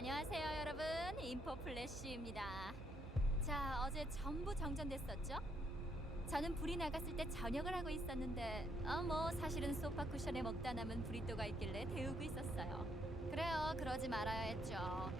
안녕하세요 여러분. 인포 플래시입니다. 자 어제 전부 정전됐었죠? 저는 불이 나갔을 때 저녁을 하고 있었는데 어 뭐 사실은 소파 쿠션에 먹다 남은 브리또가 있길래 데우고 있었어요. 그래요. 그러지 말아야 했죠.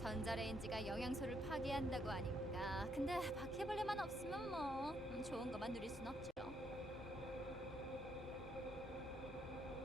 전자레인지가 영양소를 파괴한다고 하니까. 근데 바퀴벌레만 없으면 뭐 음, 좋은 것만 누릴 순 없죠.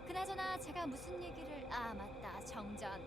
그나저나 제가 무슨 얘기를 아 맞다. 정전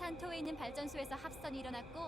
산토에 있는 발전소에서 합선이 일어났고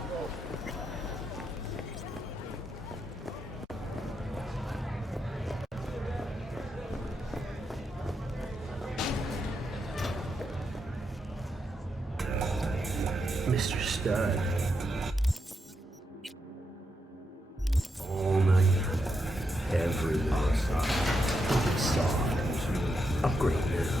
grave.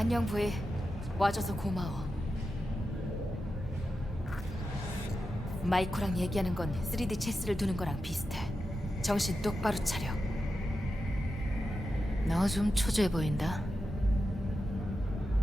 안녕 부이. 와줘서 고마워. 마이코랑 얘기하는 건 3D 체스를 두는 거랑 비슷해. 정신 똑바로 차려. 너 좀 초조해 보인다.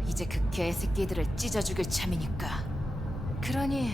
이제 그 개새끼들을 찢어 죽일 참이니까. 그러니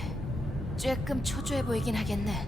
쬐끔 초조해 보이긴 하겠네.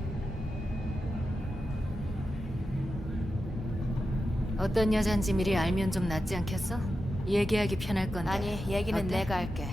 어떤 여잔지 미리 알면 좀 낫지 않겠어? 얘기하기 편할 건데. 아니 얘기는 어때? 내가 할게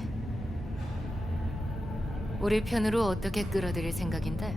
우리 편으로 어떻게 끌어들일 생각인데?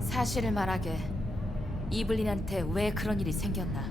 사실을 말하게 이블린한테 왜 그런 일이 생겼나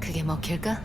그게 먹힐까?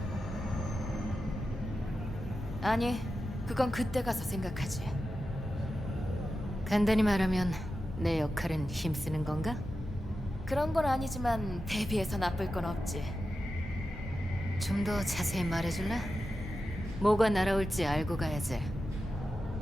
아니, 그건 그때 가서 생각하지. 간단히 말하면 내 역할은 힘쓰는 건가? 그런 건 아니지만 대비해서 나쁠 건 없지. 좀 더 자세히 말해줄래? 뭐가 날아올지 알고 가야지.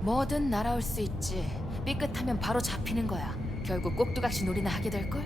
뭐든 날아올 수 있지. 삐끗하면 바로 잡히는 거야. 결국 꼭두각시 놀이나 하게 될 걸.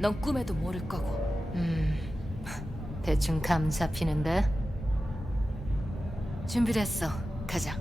넌 꿈에도 모를 거고. 음, 대충 감 잡히는데. 준비됐어. 가자.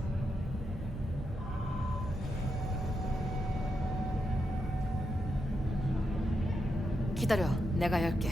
기다려, 내가 열게.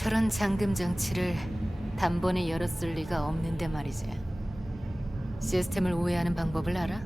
저런 잠금 장치를 단번에 열었을 리가 없는데 말이지. 시스템을 오해하는 방법을 알아?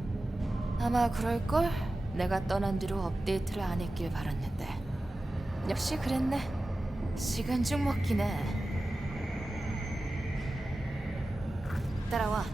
아마 그럴 걸. 내가 떠난 뒤로 업데이트를 안 했길 바랐는데. 역시 그랬네. 시간 좀 해. 따라와.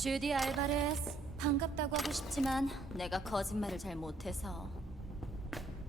주디 알바레스 반갑다고 하고 싶지만 내가 거짓말을 잘 못해서.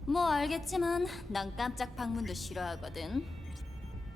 뭐 알겠지만 난 깜짝 방문도 싫어하거든.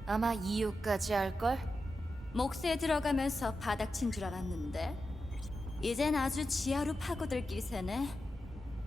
아마 이유까지 알 걸. 목수에 들어가면서 바닥친 줄 알았는데. 이젠 아주 지하로 파고들 기세네.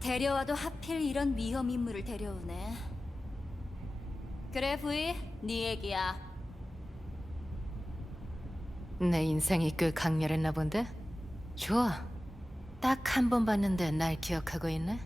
데려와도 하필 이런 위험 인물을 데려오네. 그래 부이 네 얘기야. 내 인상이 꽤 강렬했나 본데? 좋아. 딱 한 번 봤는데 날 기억하고 있네.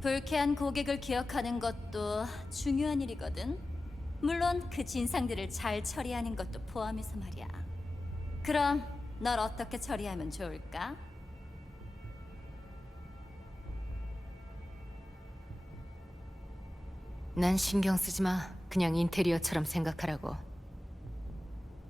불쾌한 고객을 기억하는 것도 중요한 일이거든. 물론 그 진상들을 잘 처리하는 것도 포함해서 말이야. 그럼 널 어떻게 처리하면 좋을까? 난 신경 쓰지 마. 그냥 인테리어처럼 생각하라고.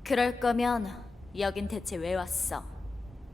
그럴 거면 여긴 대체 왜 왔어?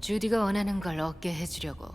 주디가 원하는 걸 얻게 해주려고.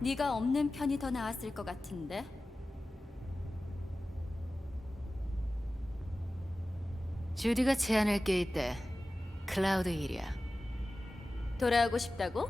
네가 없는 편이 더 나았을 것 같은데. 주디가 제안할 게 있대. 클라우드 일이야. 돌아오고 싶다고?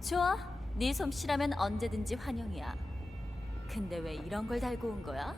좋아. 네 솜씨라면 언제든지 환영이야. 근데 왜 이런 걸 달고 온 거야?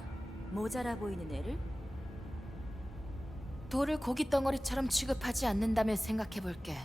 모자라 보이는 애를? 돌을 고기 덩어리처럼 취급하지 않는다면 생각해볼게.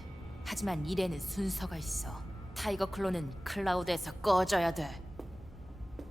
하지만 일에는 순서가 있어. 타이거 클로는 클라우드에서 꺼져야 돼.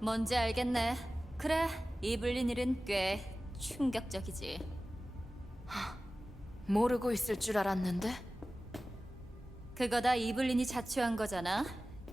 뭔지 알겠네. 그래, 이블린 일은 꽤 충격적이지. 모르고 있을 줄 알았는데 그거 다 이블린이 자초한 거잖아.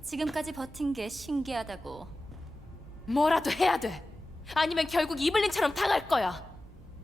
지금까지 버틴 게 신기하다고. 뭐라도 해야 돼. 아니면 결국 이블린처럼 당할 거야.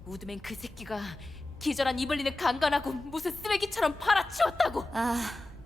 우드맨 그 새끼가 기절한 이블린을 강간하고 무슨 쓰레기처럼 팔아치웠다고. 아,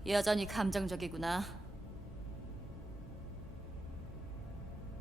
여전히 감정적이구나.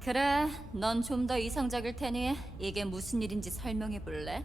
그래, 넌 좀 더 이성적일 테니 이게 무슨 일인지 설명해 볼래?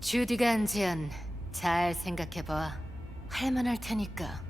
주디가 한 제안 잘 생각해봐. 할만할 테니까.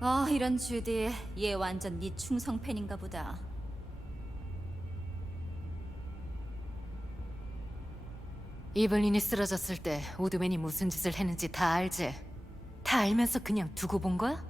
어, 이런 주디, 얘 완전 네 충성 팬인가 보다. 이블린이 쓰러졌을 때 우드맨이 무슨 짓을 했는지 다 알지? 다 알면서 그냥 두고 본 거야?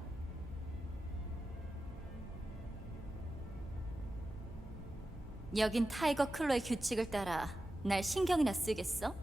여긴 타이거 클로의 규칙을 따라 날 신경이나 쓰겠어?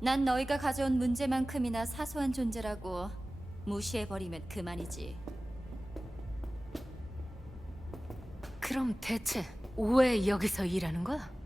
난 너희가 가져온 문제만큼이나 사소한 존재라고 무시해버리면 그만이지. 그럼 대체 왜 여기서 일하는 거야?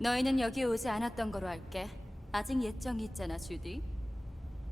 너희는 여기 오지 않았던 거로 할게. 아직 예정이 있잖아, 주디.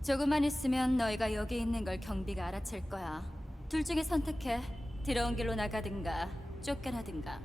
조금만 있으면 너희가 여기 있는 걸 경비가 알아챌 거야. 둘 중에 선택해. 들어온 길로 나가든가 쫓겨나든가.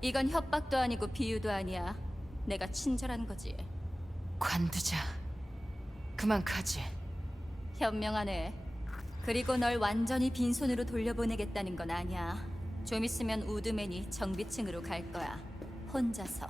이건 협박도 아니고 비유도 아니야. 내가 친절한 거지. 관두자. 그만 가지. 현명하네. 그리고 널 완전히 빈손으로 돌려보내겠다는 건 아니야. 좀 있으면 우드맨이 정비층으로 갈 거야. 혼자서.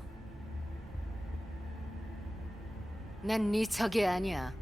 난 네 적이 아니야.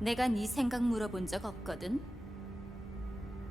내가 네 생각 물어본 적 없거든.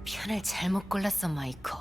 편을 잘못 골랐어, 마이코.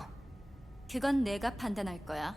그건 내가 판단할 거야.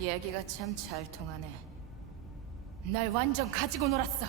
얘기가 참 잘 통하네. 날 완전 가지고 놀았어.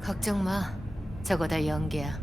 걱정 마. 저거 다 연기야.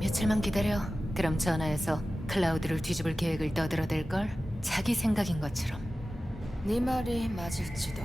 며칠만 기다려. 그럼 전화해서 클라우드를 뒤집을 계획을 떠들어댈 걸. 자기 생각인 것처럼. 네 말이 맞을지도.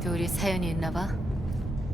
둘이 사연이 있나 봐.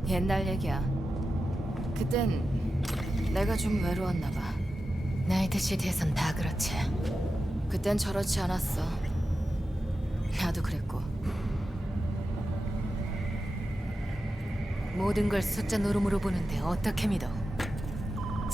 옛날 얘기야. 그땐 내가 좀 외로웠나 봐. 나이트 시티에선 다 그렇지. 그땐 저렇지 않았어. 나도 그랬고. 모든 걸 숫자 노름으로 보는데 어떻게 믿어?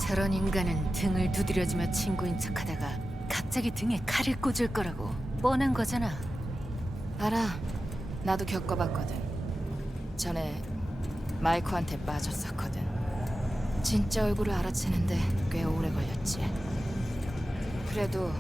저런 인간은 등을 두드려주며 친구인 척하다가 갑자기 등에 칼을 꽂을 거라고 뻔한 거잖아. 알아. 나도 겪어봤거든. 전에 마이코한테 빠졌었거든. 진짜 얼굴을 알아채는데 꽤 오래 걸렸지. 그래도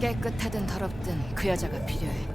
깨끗하든 더럽든 그 여자가 필요해.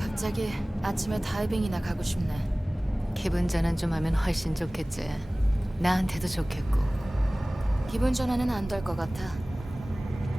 갑자기 아침에 다이빙이나 가고 싶네. 기분 전환 좀 하면 훨씬 좋겠지. 나한테도 좋겠고. 기분 전환은 안 될 것 같아.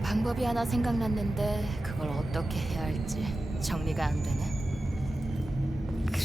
방법이 하나 생각났는데 그걸 어떻게 해야 할지 정리가 안 되네.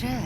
그래.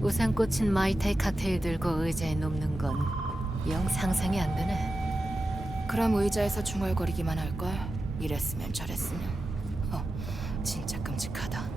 우산 꽂힌 마이타이 칵테일 들고 의자에 눕는 건 영 상상이 안 되네. 그럼 의자에서 중얼거리기만 할 걸. 이랬으면 저랬으면. 어, 진짜 끔찍하다.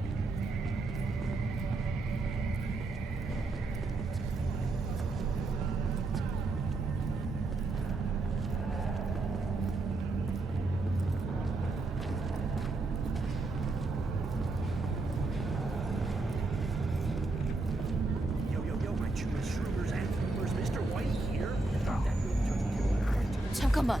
잠깐만.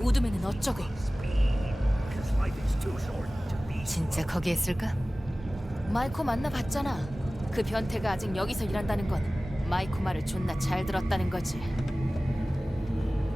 우드맨은 어쩌고? 진짜 거기 있을까? 마이코 만나봤잖아. 그 변태가 아직 여기서 일한다는 건 마이코 말을 존나 잘 들었다는 거지.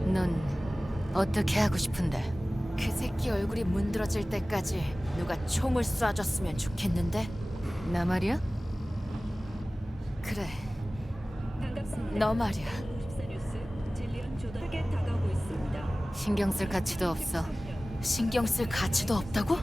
넌 어떻게 하고 싶은데? 그 새끼 얼굴이 문드러질 때까지 누가 총을 쏴줬으면 좋겠는데? 나 말이야? 그래. 너 말이야. 신경 쓸 가치도 없어. 신경 쓸 가치도 없다고?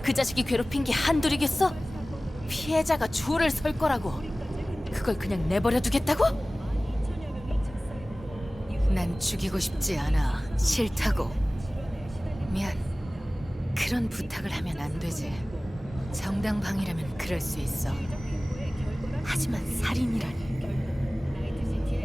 그 자식이 괴롭힌 게 한둘이겠어? 피해자가 줄을 설 거라고. 그걸 그냥 내버려 두겠다고? 난 죽이고 싶지 않아. 싫다고. 미안. 그런 부탁을 하면 안 되지. 정당방위라면 그럴 수 있어. 하지만 살인이라니.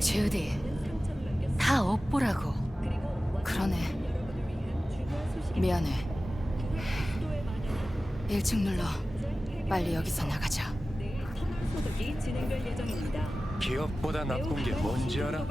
주디, 다 업보라고. 그러네. 미안해. 1층 눌러. 빨리 여기서 나가자. 기업보다 나쁜 게 뭔지 알아?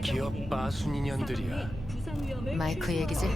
기업 빠순이년들이야. 마이크 얘기지?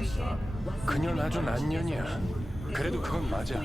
그년 아주 난년이야. 그래도 그건 맞아.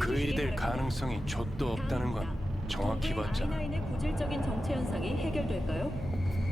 그 일이 될 가능성이 좆도 없다는 건 정확히 봤잖아. 의 고질적인 정체 현상이 해결될까요?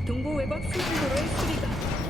동부 외곽 수지도로의 수리가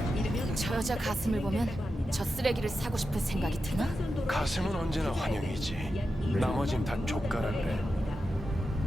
저 여자 가슴을 보면 저 쓰레기를 사고 싶은 생각이 드나? 가슴은 언제나 환영이지. 나머진 다 족가라 그래.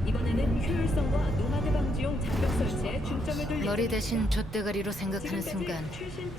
이번에는 효율성과 노마드 방지용 장벽 설치에 중점을 둘 머리 대신 좆대가리로 생각하는 순간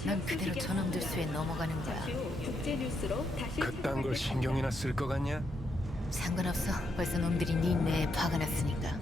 난 그대로 저놈들 수에 넘어가는 거야. 국제 뉴스로 다시 그딴 걸 신경이나 쓸 것 같냐? 상관없어. 벌써 놈들이 네 뇌에 박아놨으니까.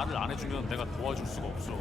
말을 안 해주면 내가 도와줄 수가 없어.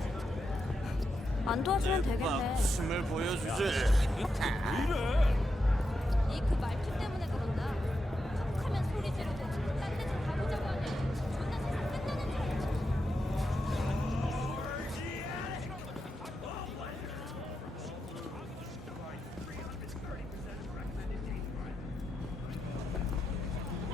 안 도와주면 되겠네. 숨을 보여주지. 왜 이래? 이 그 말투 때문에 그런다. 툭하면 소리 지르고 딴 데 좀 가보자고 하네. 존나 세상 끝나는 줄 알지.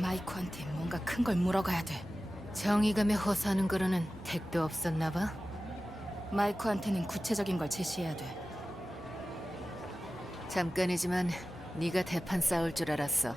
마이코한테 뭔가 큰 걸 물어가야 돼. 정의감에 호소하는 거로는 택도 없었나 봐. 마이코한테는 구체적인 걸 제시해야 돼. 잠깐이지만 네가 대판 싸울 줄 알았어.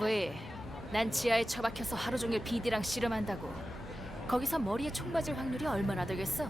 왜? 난 지하에 처박혀서 하루 종일 비디랑 씨름한다고. 거기서 머리에 총 맞을 확률이 얼마나 되겠어?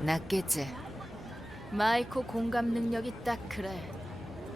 낫겠지. 마이코 공감 능력이 딱 그래.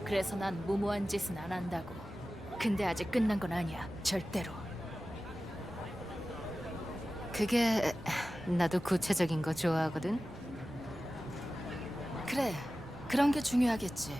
그래서 난 무모한 짓은 안 한다고. 근데 아직 끝난 건 아니야. 절대로. 그게 나도 구체적인 거 좋아하거든. 그래. 그런 게 중요하겠지.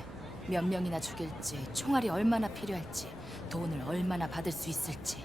몇 명이나 죽일지, 총알이 얼마나 필요할지, 돈을 얼마나 받을 수 있을지.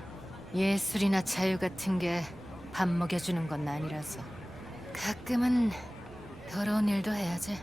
더러운 일도 해야지.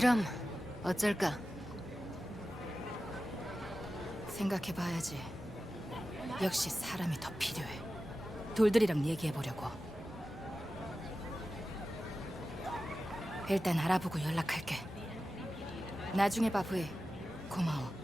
그럼 어쩔까? 생각해봐야지. 역시 사람이 더 필요해. 돌들이랑 얘기해보려고. 일단 알아보고 연락할게. 나중에 봐, 부이. 고마워.